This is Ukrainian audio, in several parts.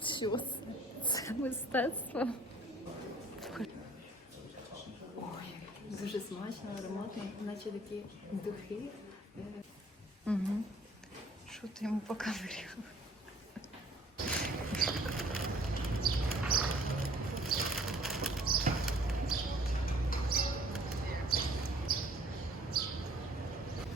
Це? Це мистецтво. Ой, дуже смачно, ароматно, наче такі духи. Угу. Що ти йому показував?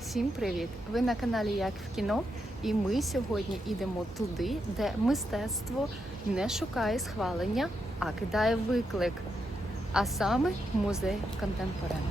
Всім привіт! Ви на каналі Як в кіно, і ми сьогодні йдемо туди, де мистецтво не шукає схвалення, а кидає виклик. А саме музей контемпорен.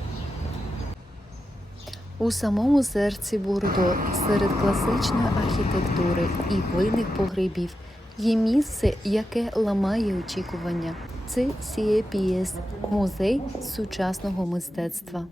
У самому серці Бурдо, серед класичної архітектури і глиних погребів, є місце, яке ламає очікування. Це CAPS – музей сучасного мистецтва.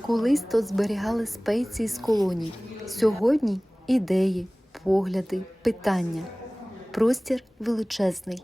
Колись тут зберігали спеції з колоній. Сьогодні ідеї, погляди, питання. Простір величезний,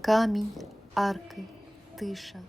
камінь, арки, тиша.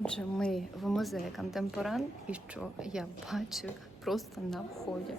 Отже, ми в музеї контемпоран, і що я бачу просто на вході.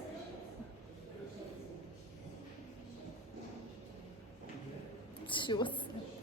Що це?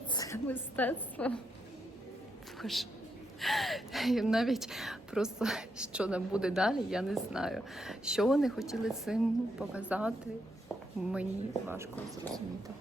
Це мистецтво? Боже. І навіть просто що нам буде далі, я не знаю. Що вони хотіли цим показати, мені важко зрозуміти.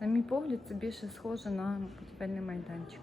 На мій погляд, це більше схоже на будівельний майданчик.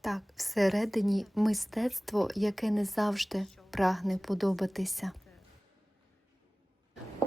Так, всередині мистецтво, яке не завжди прагне подобатися.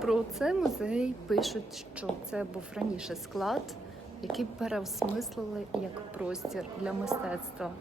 Про це музей пишуть, що це був раніше склад, який переосмислили як простір для мистецтва.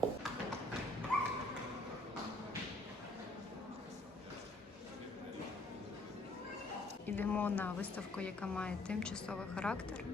Ідемо на виставку, яка має тимчасовий характер.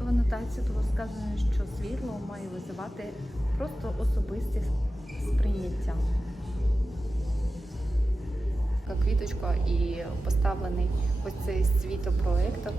В анотації було сказано, що світло має визивати просто сприйняття. Така Квіточка і поставлений ось цей світопроектор,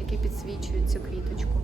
який підсвічує цю квіточку.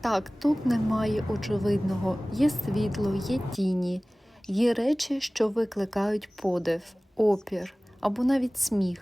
Так, тут немає очевидного. Є світло, є тіні, є речі, що викликають подив, опір або навіть сміх.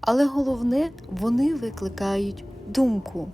Але головне, вони викликають думку.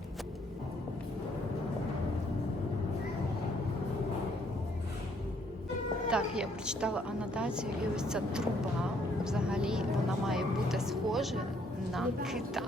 Так, я прочитала анотацію, і ось ця труба взагалі вона має бути схожа на кита.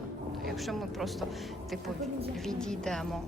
Якщо ми просто типу відійдемо,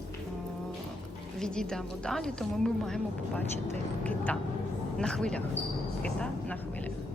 відійдемо далі, тому ми маємо побачити кита на хвилях. Кита на хвилях.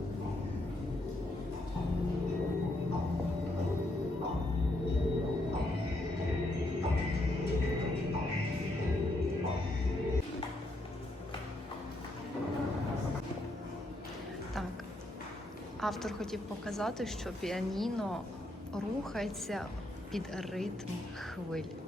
Автор хотів показати, що піаніно рухається під ритм хвиль.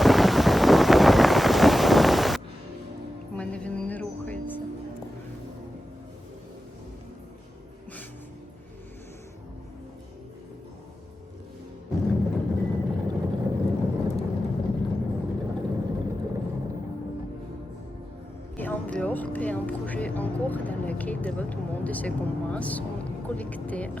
Cours dans lequel développement de ces communs sont collectés По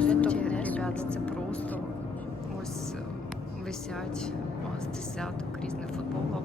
суті, rétrotransitournés. це просто ось висять ось десяток різних футболок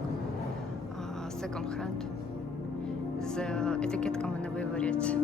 секонд-хенд з етикетками не виворять.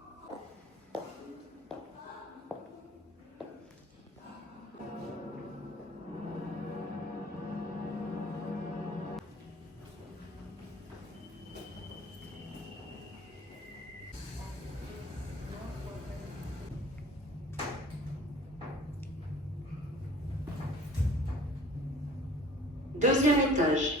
Deuxième étage.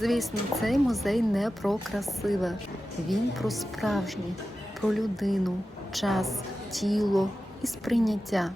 Звісно, цей музей не про красиве. Він про справжнє, про людину, час, тіло і сприйняття,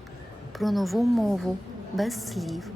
про нову мову без слів.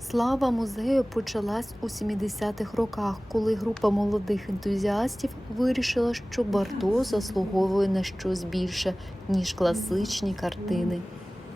Слава музею почалась у 70-х роках, коли група молодих ентузіастів вирішила, що Бардо заслуговує на щось більше, ніж класичні картини.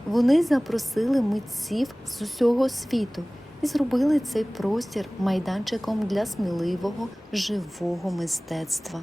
Вони запросили митців з усього світу і зробили цей простір майданчиком для сміливого живого мистецтва.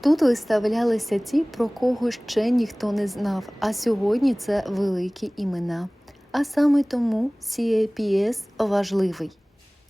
Тут виставлялися ті, про кого ще ніхто не знав, а сьогодні це великі імена. А саме тому CAPS важливий.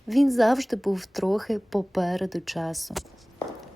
Він завжди був трохи попереду часу.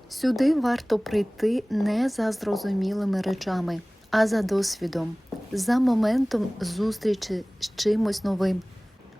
Сюди варто прийти не за зрозумілими речами, а за досвідом, за моментом зустрічі з чимось новим,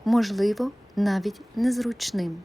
можливо, навіть незручним.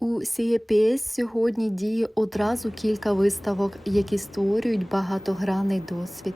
У CAPS сьогодні діє одразу кілька виставок, які створюють багатогранний досвід.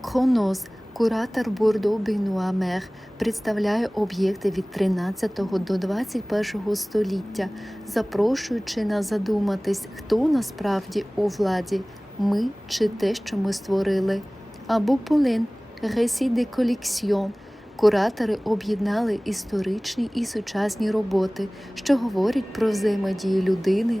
Кронос, куратор Бордо Бенуа Мер, представляє об'єкти від 13 до 21 століття, запрошуючи нас задуматись, хто насправді у владі, ми чи те, що ми створили. Або Полин, Ресі де колекціон. Куратори об'єднали історичні і сучасні роботи, що говорять про взаємодію людини,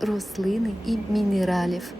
рослини і мінералів,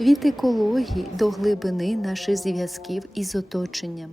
від екології до глибини наших зв'язків із оточенням.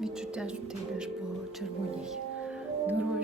Відчуття, що ти йдеш по червоній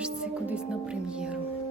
дорожці кудись на прем'єру.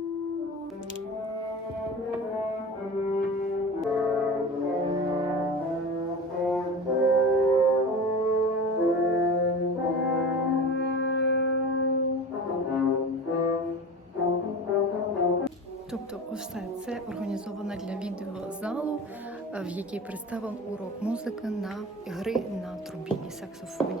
В якій представив урок музики на гри на трубіні саксофоні.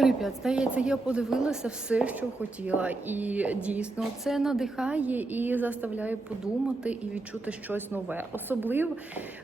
Ребят, здається, я подивилася все, що хотіла, і дійсно це надихає і заставляє подумати і відчути щось нове. Особливо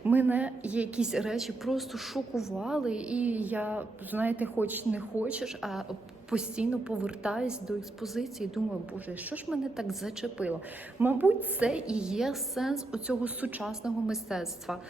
мене якісь речі просто шокували, і я, знаєте, хоч не хочеш, а постійно повертаюсь до експозиції. Думаю, боже, що ж мене так зачепило? Мабуть, це і є сенс у цього сучасного мистецтва.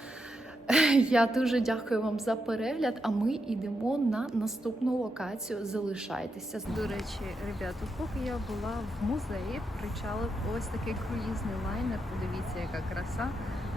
Я дуже дякую вам за перегляд. А ми йдемо на наступну локацію. Залишайтеся. До речі, ребята, поки я була в музеї, причалив ось такий круїзний лайнер. Подивіться, яка краса.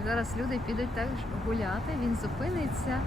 Зараз люди підуть теж гуляти. Він зупиниться.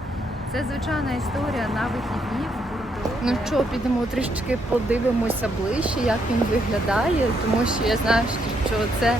Це звичайна історія на вихідні в Бордо. Ну що, підемо трішечки подивимося ближче, як він виглядає, тому що я знаю, що це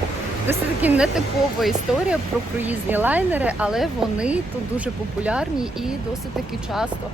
досить таки нетипова історія про круїзні лайнери, але вони тут дуже популярні і досить таки часто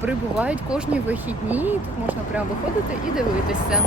прибувають кожні вихідні. Тут можна прямо виходити і дивитися.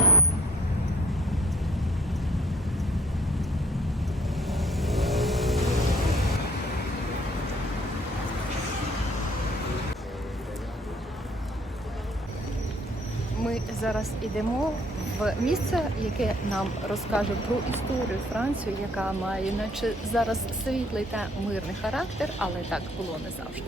Ми зараз йдемо в місце, яке нам розкаже про історію Франції, яка має, наче зараз світлий та мирний характер, але так було не завжди.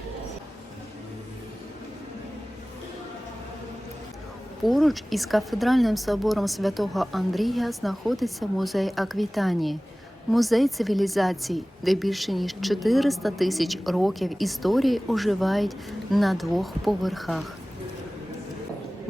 Поруч із кафедральним собором святого Андрія знаходиться музей Аквітанії, музей цивілізацій, де більше ніж 400 тисяч років історії оживають на двох поверхах.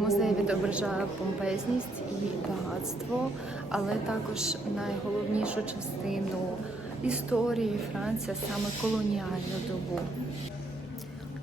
Музей відображає помпезність і багатство, але також найголовнішу частину історії Франції, саме колоніальну добу.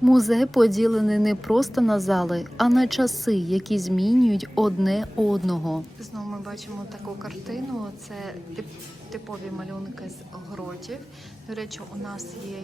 Музей поділений не просто на зали, а на часи, які змінюють одне одного. Знову ми бачимо таку картину. Це тип, типові малюнки з гротів. До речі, у нас є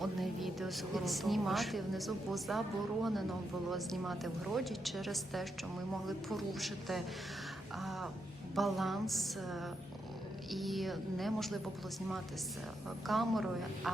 одне відео з гроту. Знімати внизу, бо заборонено було знімати в гроті через те, що ми могли порушити а, баланс. е, І неможливо було знімати з е, камерою, а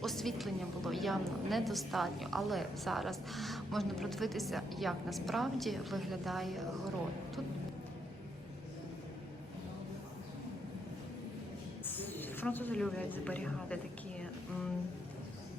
освітлення було явно недостатньо, але зараз можна продивитися, як насправді виглядає город. Тут французи люблять зберігати такі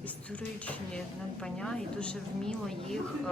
історичні надбання і дуже вміло їх е,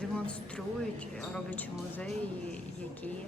демонструють, роблячи музеї, які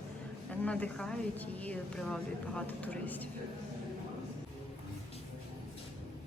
надихають і приваблюють багато туристів.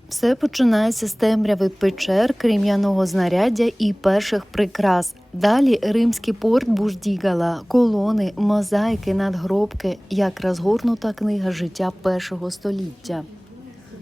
Все починається з темряви печер, крем'яного знаряддя і перших прикрас. Далі римський порт Буждігала, колони, мозаїки, надгробки, як розгорнута книга життя першого століття.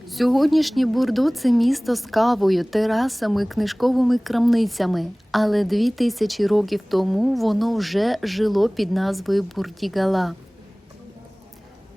Сьогоднішнє Бурдо це місто з кавою, терасами, книжковими крамницями. Але дві тисячі років тому воно вже жило під назвою Бурдігала.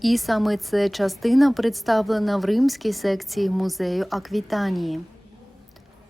І саме ця частина представлена в римській секції музею Аквітанії.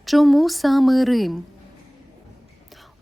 Чому саме Рим?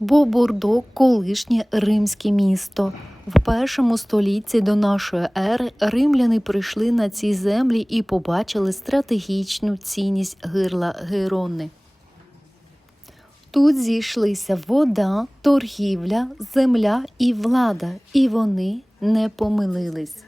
Бо Бордо колишнє римське місто. В першому столітті до нашої ери римляни прийшли на ці землі і побачили стратегічну цінність гирла Герони. Тут зійшлися вода, торгівля, земля і влада, і вони не помилились.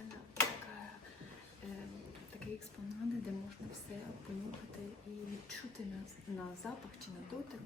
Такий експонат, де можна все понюхати і відчути на, на запах чи на дотик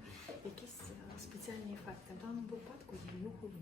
якісь е, спеціальні ефекти. В даному випадку я нюхаю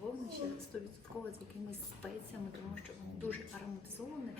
вогнище. Вогнище 100% з якимись спеціями, тому що воно дуже ароматизоване,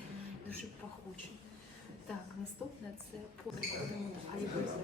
дуже пахуче. Так, наступне це до айвозу.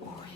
Ой,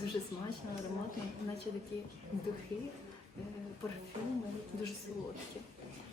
дуже смачно, ароматно, наче такі духи, е, парфюми, дуже солодкі.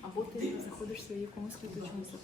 Або ти знаходишся в якомусь квіточному саду.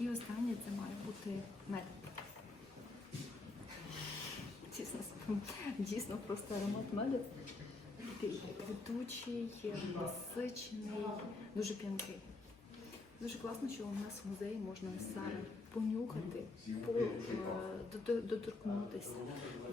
І останнє це має бути мед. Дійсно, дійсно просто аромат меду. Такий ведучий, насичений, дуже п'янкий. Дуже класно, що у нас в музеї можна зараз понюхати, по, е, доторкнутися,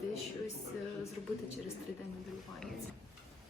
де щось е, зробити через 3D моделювання.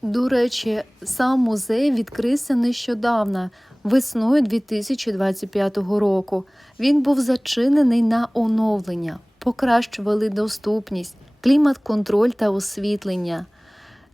До речі, сам музей відкрився нещодавно, весною 2025 року. Він був зачинений на оновлення, покращували доступність, клімат-контроль та освітлення.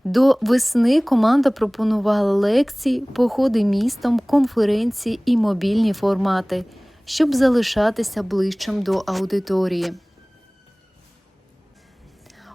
До весни команда пропонувала лекції, походи містом, конференції і мобільні формати, щоб залишатися ближчим до аудиторії.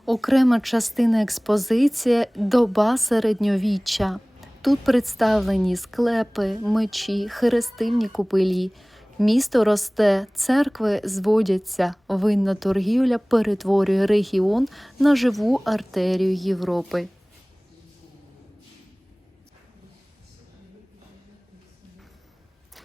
Окрема частина експозиції доба середньовіччя. Тут представлені склепи, мечі, хрестильні купелі. Місто росте, церкви зводяться. Винна торгівля перетворює регіон на живу артерію Європи.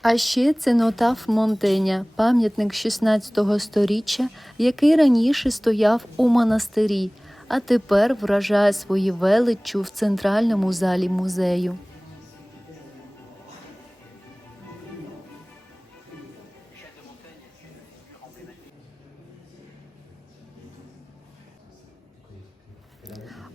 А ще ценотаф Монтеня, пам'ятник 16 сторіччя, який раніше стояв у монастирі, а тепер вражає свої величчю в центральному залі музею.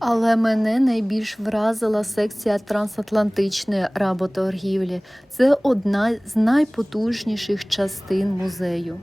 Але мене найбільш вразила секція трансатлантичної работоргівлі. Це одна з найпотужніших частин музею.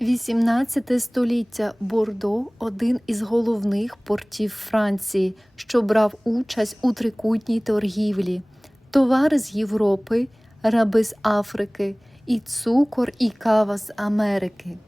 XVIII століття Бордо один із головних портів Франції, що брав участь у трикутній торгівлі. Товари з Європи, раби з Африки, і цукор, і кава з Америки.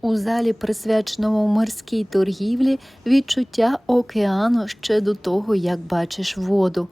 У залі, присвяченому морській торгівлі, відчуття океану ще до того, як бачиш воду.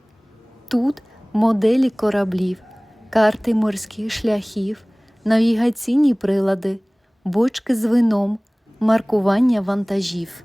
Тут моделі кораблів, карти морських шляхів, навігаційні прилади, бочки з вином, маркування вантажів.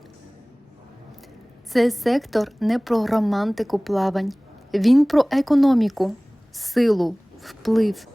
Цей сектор не про романтику плавань, він про економіку, силу, вплив,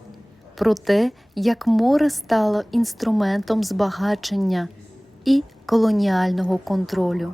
про те, як море стало інструментом збагачення і колоніального контролю.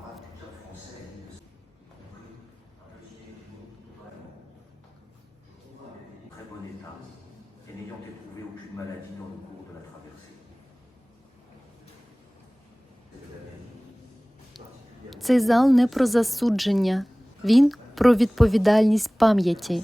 Цей зал не про засудження, Він про відповідальність пам'яті,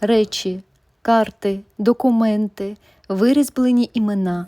речі, карти, документи, вирізблені імена,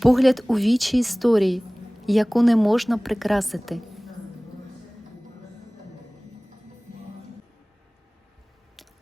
погляд у вічі історії, яку не можна прикрасити.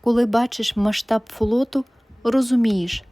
Коли бачиш масштаб флоту, розумієш,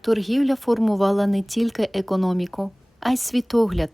торгівля формувала не тільки економіку, а й світогляд.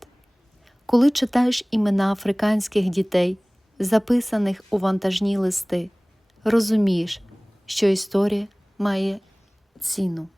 Коли читаєш імена африканських дітей, записаних у вантажні листи, розумієш, що історія має ціну.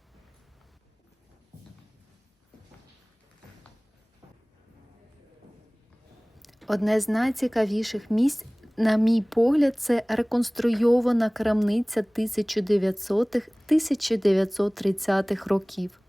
Одне з найцікавіших місць, на мій погляд, це реконструйована крамниця 1900-1930-х років.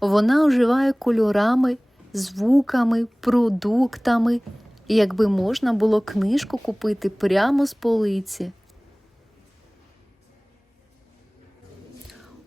Вона оживає кольорами, звуками, продуктами, якби можна було книжку купити прямо з полиці.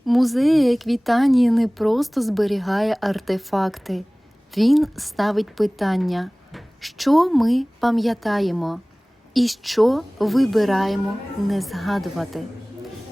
Музей Еквітанії не просто зберігає артефакти, він ставить питання, що ми пам'ятаємо і що вибираємо не згадувати.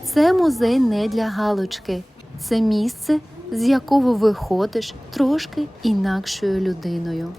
Це музей не для галочки, це місце, з якого виходиш трошки інакшою людиною.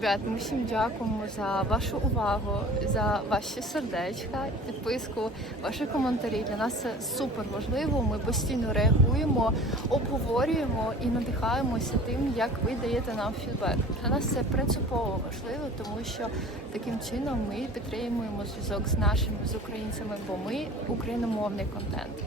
Ребят, ми всім дякуємо за вашу увагу, за ваші сердечка, підписку, ваші коментарі. Для нас це супер важливо. Ми постійно реагуємо, обговорюємо і надихаємося тим, як ви даєте нам фідбек. Для нас це принципово важливо, тому що таким чином ми підтримуємо зв'язок з нашими з українцями, бо ми україномовний контент.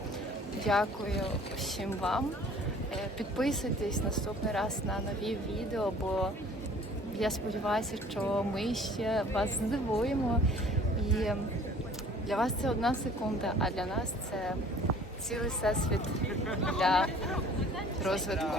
Дякую всім вам. Е, Підписуйтесь наступний раз на нові відео, бо я сподіваюся, що ми ще вас здивуємо. І для вас це одна секунда, а для нас це цілий всесвіт для розвитку.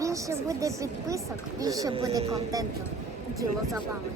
Більше буде підписок, більше буде контенту. Діло за вами.